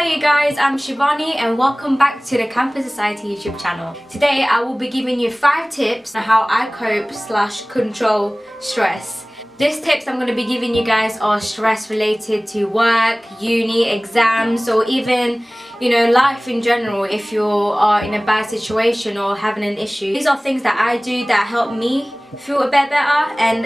Hello you guys, I'm Shivanee and welcome back to the Campus Society YouTube channel. Today I will be giving you 5 tips on how I cope slash control stress. These tips I'm going to be giving you guys are stress related to work, uni, exams or even you know life in general if you are in a bad situation or having an issue. These are things that I do that help me feel a bit better and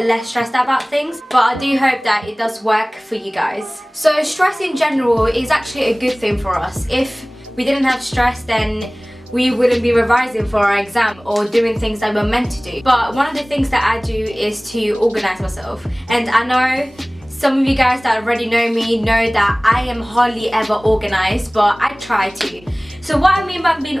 less stressed about things but I do hope that it does work for you guys. So stress in general is actually a good thing for us. If we didn't have stress then we wouldn't be revising for our exam or doing things that we're meant to do. But one of the things that I do is to organise myself and I know some of you guys that already know me know that I am hardly ever organised but I try to. So what I mean by being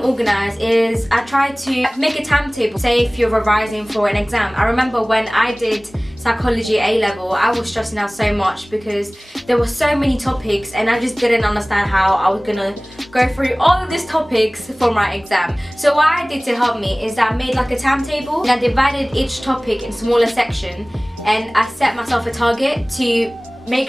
organised is I try to make a timetable. Say if you're revising for an exam. I remember when I did psychology A level, I was stressing out so much because there were so many topics and I just didn't understand how I was gonna go through all of these topics for my exam. So what I did to help me is I made like a timetable and I divided each topic in smaller section and I set myself a target to make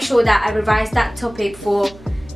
sure that I revise that topic for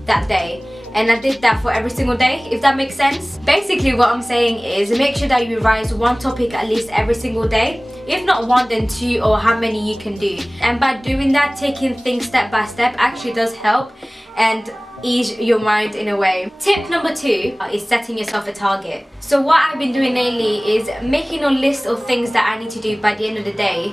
that day and I did that for every single day if that makes sense. Basically what I'm saying is make sure that you revise one topic at least every single day if not one then two or how many you can do and by doing that taking things step by step actually does help and ease your mind in a way. Tip number two uh, is setting yourself a target. So what I've been doing lately is making a list of things that I need to do by the end of the day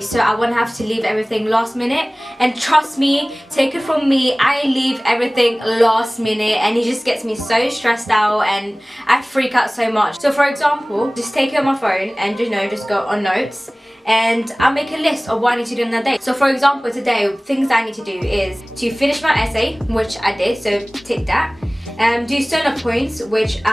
so I won't have to leave everything last minute and trust me, take it from me, I leave everything last minute and it just gets me so stressed out and I freak out so much. So for example, just take on my phone and you know just go on notes and I'll make a list of what I need to do in that day. So for example today, things I need to do is to finish my essay, which I did, so tick that. Um, do solo points, which I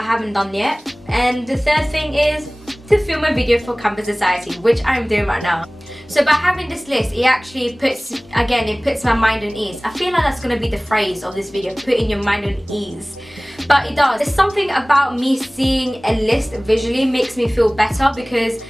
haven't done yet. And the third thing is to film a video for Campus Society, which I'm doing right now. So by having this list, it actually puts, again, it puts my mind at ease. I feel like that's going to be the phrase of this video, putting your mind at ease. But it does. There's something about me seeing a list visually makes me feel better because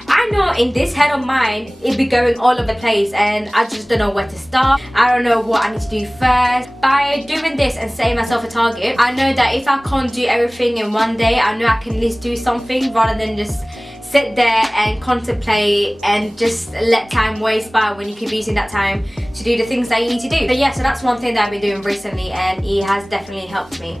I know in this head of mine, it be going all over the place and I just don't know where to start. I don't know what I need to do first. By doing this and setting myself a target, I know that if I can't do everything in one day, I know I can at least do something rather than just sit there and contemplate and just let time waste by when you could be using that time to do the things that you need to do. But yeah, so that's one thing that I've been doing recently and it has definitely helped me.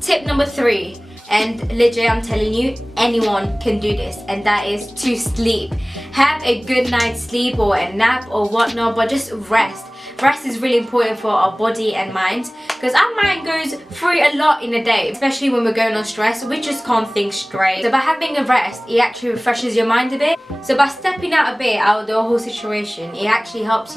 Tip number three, and legit I'm telling you anyone can do this and that is to sleep. Have a good night's sleep or a nap or whatnot but just rest. Rest is really important for our body and mind because our mind goes through a lot in a day especially when we're going on stress. We just can't think straight. So by having a rest it actually refreshes your mind a bit. So by stepping out a bit out of the whole situation it actually helps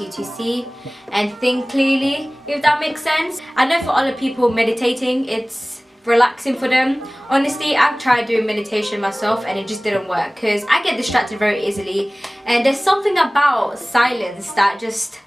you to see and think clearly if that makes sense. I know for other people meditating it's relaxing for them. Honestly, I've tried doing meditation myself and it just didn't work because I get distracted very easily and there's something about silence that just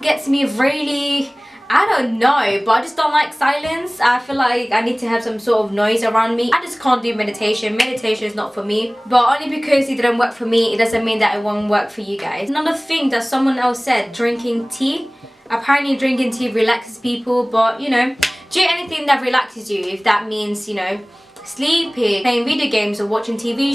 gets me really I don't know, but I just don't like silence. I feel like I need to have some sort of noise around me. I just can't do meditation. Meditation is not for me. But only because it didn't work for me, it doesn't mean that it won't work for you guys. Another thing that someone else said, drinking tea. Apparently drinking tea relaxes people, but you know, do anything that relaxes you if that means, you know, sleeping, playing video games or watching TV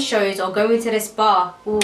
shows or going to the spa. Ooh.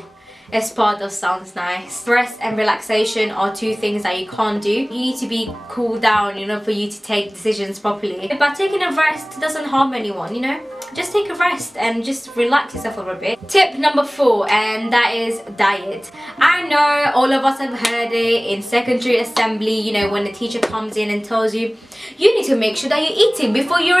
A spa does sounds nice. Stress and relaxation are two things that you can't do. You need to be cooled down, you know, for you to take decisions properly. But taking a rest doesn't harm anyone, you know? Just take a rest and just relax yourself a little bit. Tip number four, and that is diet. I know all of us have heard it in secondary assembly, you know, when the teacher comes in and tells you, you need to make sure that you're eating before your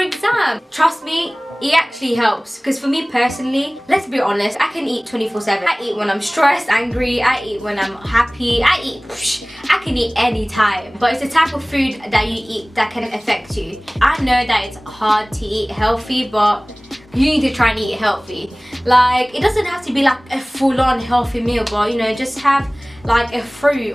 exam. Trust me, it actually helps because for me personally let's be honest I can eat 24 7 I eat when I'm stressed angry I eat when I'm happy I eat psh, I can eat any time but it's the type of food that you eat that can affect you. I know that it's hard to eat healthy but you need to try and eat healthy. Like it doesn't have to be like a full-on healthy meal but you know just have like a fruit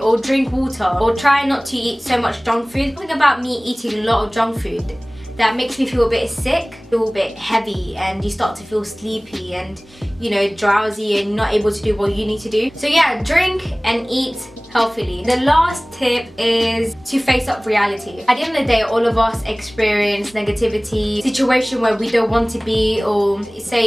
or drink water or try not to eat so much junk food. Something about me eating a lot of junk food that makes me feel a bit sick, a little bit heavy and you start to feel sleepy and you know drowsy and not able to do what you need to do. So yeah, drink and eat healthily. The last tip is to face up reality. At the end of the day, all of us experience negativity, situation where we don't want to be or say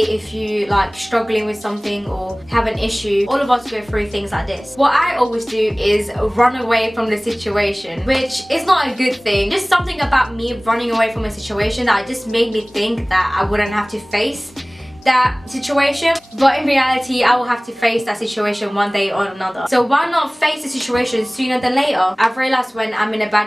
if you like struggling with something or have an issue, all of us go through things like this. What I always do is run away from the situation, which is not a good thing. Just something about me running away from a situation that just made me think that I wouldn't have to face that situation but in reality I will have to face that situation one day or another. So why not face the situation sooner than later? I've realized when I'm in a bad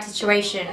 situation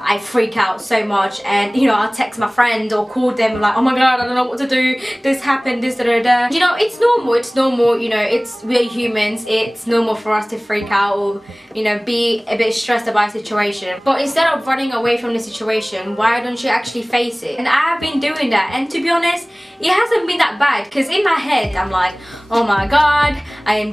I freak out so much and you know I'll text my friend or call them like oh my god I don't know what to do. This happened this da da da. You know it's normal it's normal you know it's we're humans it's normal for us to freak out or you know be a bit stressed about a situation. But instead of running away from the situation why don't you actually face it? And I've been doing that and to be honest it hasn't been that bad because in my head I'm like oh my god I am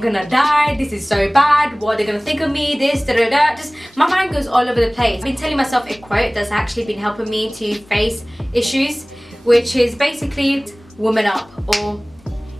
gonna die this is so bad what are they gonna think of me this da da da just my mind goes all over the place. I've been telling myself a quote that's actually been helping me to face issues which is basically woman up or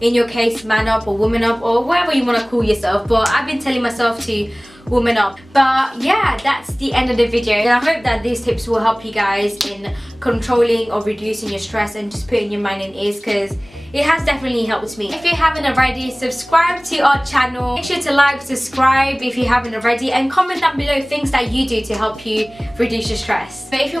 in your case man up or woman up or whatever you want to call yourself but I've been telling myself to woman up but yeah that's the end of the video and I hope that these tips will help you guys in controlling or reducing your stress and just putting your mind in ease because it has definitely helped me. If you haven't already, subscribe to our channel. Make sure to like, subscribe if you haven't already and comment down below things that you do to help you reduce your stress. But if you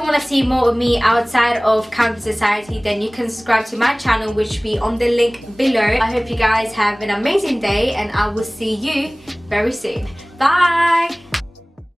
want to see more of me outside of Campus Society then you can subscribe to my channel which will be on the link below. I hope you guys have an amazing day and I will see you very soon. Bye!